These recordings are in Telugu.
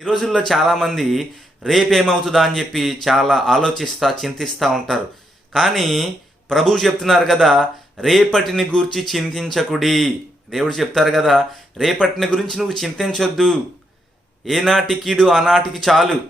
ఈ రోజుల్లో చాలామంది రేపేమవుతుందా అని చెప్పి చాలా ఆలోచిస్తా చింతిస్తూ ఉంటారు. కానీ ప్రభువు చెప్తున్నారు కదా రేపటిని గూర్చి చింతించకుడి. దేవుడు చెప్తారు కదా రేపటిని గురించి నువ్వు చింతించొద్దు. ఏనాటి కీడు ఆనాటికి చాలు.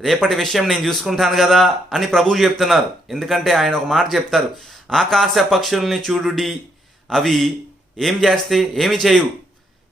రేపటి విషయం నేను చూసుకుంటాను కదా అని ప్రభువు చెప్తున్నారు. ఎందుకంటే ఆయన ఒక మాట చెప్తారు. ఆకాశ పక్షుల్ని చూడుడి. అవి ఏం చేస్తే ఏమి చేయు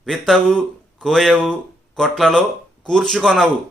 విత్తవు కోయవు కొట్లలో కూర్చుకొనవు.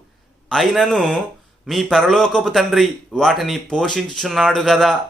అయినను మీ పరలోకపు తండ్రి వాటిని పోషించుచున్నాడు కదా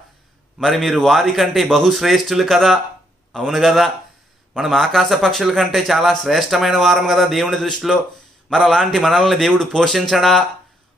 మరి మీరు వారికంటే బహుశ్రేష్ఠులు కదా? అవును కదా మనం ఆకాశ పక్షుల కంటే చాలా శ్రేష్టమైన వారం కదా దేవుని దృష్టిలో. మరి అలాంటి మనల్ని దేవుడు పోషించడా?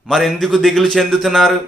మరి ఎందుకు దిగులు చెందుతున్నారు?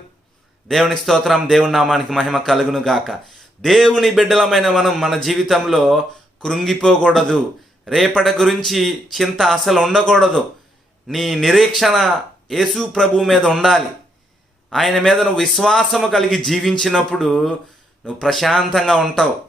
దేవుని స్తోత్రం దేవుని నామానికి మహిమ కలుగును గాక. దేవుని బిడ్డలమైన మనం మన జీవితంలో కృంగిపోకూడదు. రేపటి గురించి చింత అసలు ఉండకూడదు. నీ నిరీక్షణ యేసు ప్రభు మీద ఉండాలి. ఆయన మీద నువ్వు విశ్వాసము కలిగి జీవించినప్పుడు నువ్వు ప్రశాంతంగా ఉంటావు.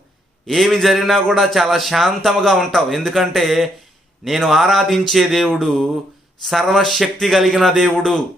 ఏమి జరిగినా కూడా చాలా శాంతముగా ఉంటావు. ఎందుకంటే నేను ఆరాధించే దేవుడు సర్వశక్తి కలిగిన దేవుడు.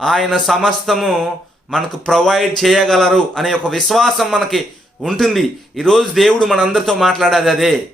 ఆయన సమస్తము మనకు ప్రొవైడ్ చేయగలరు అనే ఒక విశ్వాసం మనకి ఉంటుంది. ఈరోజు దేవుడు మనందరితో మాట్లాడేది అదే.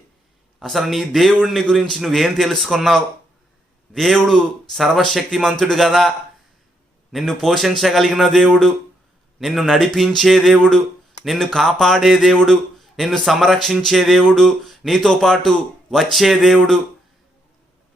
అసలు నీ దేవుడిని గురించి నువ్వేం తెలుసుకున్నావు? దేవుడు సర్వశక్తిమంతుడు కదా నిన్ను పోషించగలిగిన దేవుడు నిన్ను నడిపించే దేవుడు నిన్ను కాపాడే దేవుడు నిన్ను సంరక్షించే దేవుడు నీతో పాటు వచ్చే దేవుడు.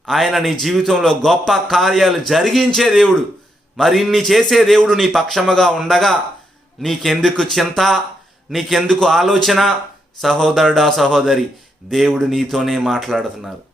ఆయన నీ జీవితంలో గొప్ప కార్యాలు జరిగించే దేవుడు. మరిన్ని చేసే దేవుడు నీ పక్షముగా ఉండగా నీకెందుకు చింత నీకెందుకు ఆలోచన? సహోదరుడా సహోదరి దేవుడు నీతోనే మాట్లాడుతున్నారు.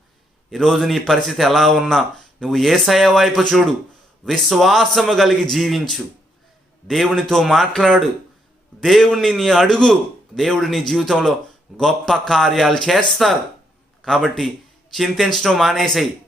ఈరోజు నీ పరిస్థితి ఎలా ఉన్నా నువ్వు ఏసయ వైపు చూడు. విశ్వాసము కలిగి జీవించు. దేవునితో మాట్లాడు. దేవుణ్ణి నీ అడుగు. దేవుడు నీ జీవితంలో గొప్ప కార్యాలు చేస్తారు. కాబట్టి చింతించడం మానేసేయి.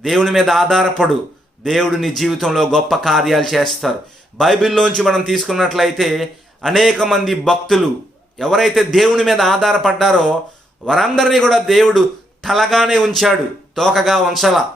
దేవుని మీద ఆధారపడు. దేవుడు నీ జీవితంలో గొప్ప కార్యాలు చేస్తారు. బైబిల్లోంచి మనం తీసుకున్నట్లయితే అనేక మంది భక్తులు ఎవరైతే దేవుని మీద ఆధారపడ్డారో వారందరినీ కూడా దేవుడు తలగానే ఉంచాడు తోకగా ఉంచల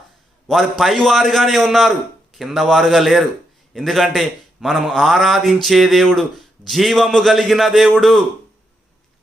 వారు పైవారుగానే ఉన్నారు కింద వారుగా లేరు. ఎందుకంటే మనం ఆరాధించే దేవుడు జీవము కలిగిన దేవుడు.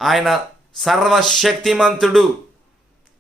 ఆయన సర్వశక్తిమంతుడు.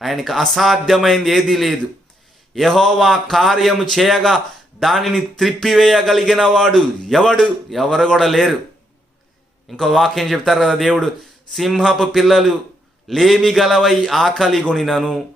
ఆయనకు అసాధ్యమైంది ఏదీ లేదు. యహోవా కార్యము చేయగా దానిని త్రిప్పివేయగలిగిన వాడు ఎవడు? ఎవరు కూడా లేరు. ఇంకో వాక్యం చెప్తారు కదా దేవుడు సింహపు పిల్లలు లేమి గలవై ఆకలి కొనినను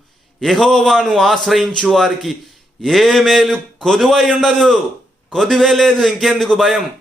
ఆశ్రయించు వారికి ఏ మేలు కొదువై ఉండదు. కొదువే లేదు ఇంకెందుకు భయం?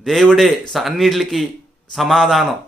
దేవుడే స- అన్నిటికి సమాధానం.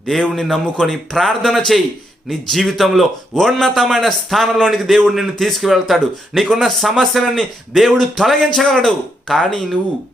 దేవుణ్ణి నమ్ముకొని ప్రార్థన చేయి. నీ జీవితంలో ఉన్నతమైన స్థానంలోనికి దేవుడు నిన్ను తీసుకువెళ్తాడు. నీకున్న సమస్యలన్నీ దేవుడు తొలగించగలడు. కానీ నువ్వు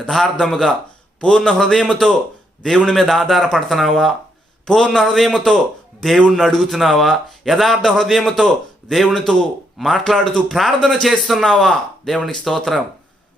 యథార్థముగా పూర్ణ హృదయముతో దేవుని మీద ఆధారపడుతున్నావా? పూర్ణ హృదయముతో దేవుణ్ణి అడుగుతున్నావా? యథార్థ హృదయముతో దేవునితో మాట్లాడుతూ ప్రార్థన చేస్తున్నావా? దేవునికి స్తోత్రం.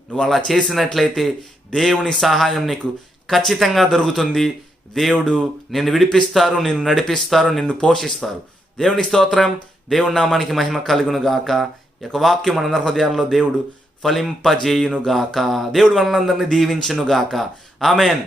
నువ్వు అలా చేసినట్లయితే దేవుని సహాయం నీకు ఖచ్చితంగా దొరుకుతుంది. దేవుడు నిన్ను విడిపిస్తారు నిన్ను నడిపిస్తారు నిన్ను పోషిస్తారు. దేవుని స్తోత్రం. దేవుని నామానికి మహిమ కలుగును గాక. యొక్క వాక్యం మనందరి హృదయాల్లో దేవుడు ఫలింపజేయును గాక. దేవుడు మనందరినీ దీవించును గాక. ఆమెన్.